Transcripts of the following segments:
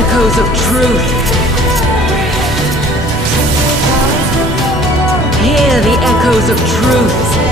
echoes of truth. Hear the echoes of truth.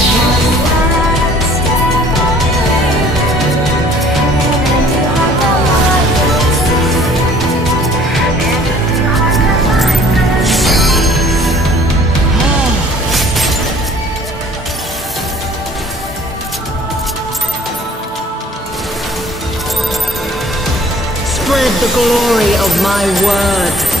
Spread the glory of my word.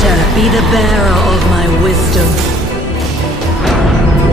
Daughter, be the bearer of my wisdom.